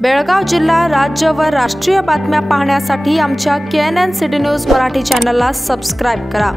बेळगाव जिल्हा राज्य व राष्ट्रीय बातम्या पाहण्यासाठी आमच्या K N N city news Marathi चॅनलला सबस्क्राईब करा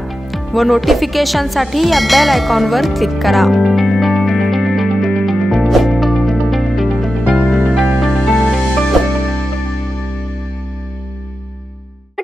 व नोटिफिकेशनसाठी या बेल आयकॉनवर क्लिक करा.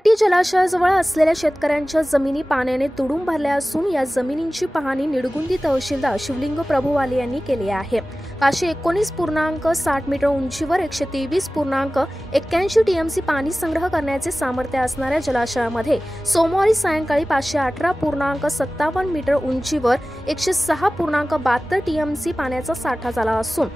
टी जलाशयाजवळ असलेल्या शेतकऱ्यांच्या जमिनी पाण्याने तुडून भरल्या असून या जमिनींची पाहणी निडगुंदी तहसीलदार शिवलिंग प्रभुवाले यांनी केली आहे. पाचशे एकोणीस पूर्णांक साठ मीटर उंचीवर एकशे तेवीस पूर्णांक एक्क्याऐंशी टीएमसी पाणी संग्रह करण्याचे सामर्थ्य असणाऱ्या जलाशयामध्ये सोमवारी सायंकाळी पाचशे अठरा पूर्णांक सत्तावन्न मीटर उंचीवर एकशे सहा पूर्णांक बहात्तर टीएमसी पाण्याचा साठा झाला असून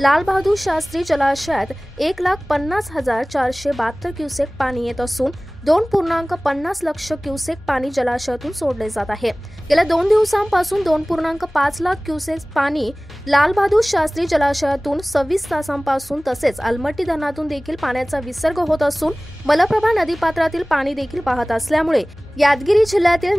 लालबहादूर शास्त्री जलाशयात एक लाख पन्नास हजार चारशे बहात्तर क्युसेक पाणी येत असून दोन पूर्णांक पन्नास लक्ष क्युसेक पाणी जलाशयातून सोडले जात आहे. गेल्या दोन दिवसांपासून दोन पूर्णांक पाच लाख क्युसेक पाणी लालबहादूर शास्त्री जलाशयातून सव्वीस तासांपासून तसेच अलमट्टी धरणातून देखील पाण्याचा विसर्ग होत असून मलप्रभा नदीपात्रातील पाणी देखील वाहत असल्यामुळे यादगिरी जिल्ह्यातील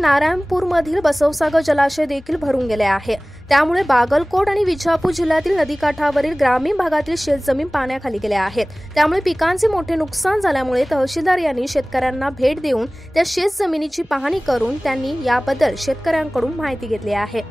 नारायणपूरमधील बसवसागर जलाशय देखील भरून गेले आहे. त्यामुळे बागलकोट आणि विजापूर जिल्ह्यातील नदीकाठावरील ग्रामीण भागातील शेतजमीन पाण्याखाली गेल्या आहेत. त्यामुळे पिकांचे मोठे नुकसान झाल्यामुळे तहसीलदार यांनी शेतकऱ्यांना भेट देऊन त्या शेतजमिनीची पाहणी करून त्यांनी याबद्दल शेतकऱ्यांकडून माहिती घेतली आहे.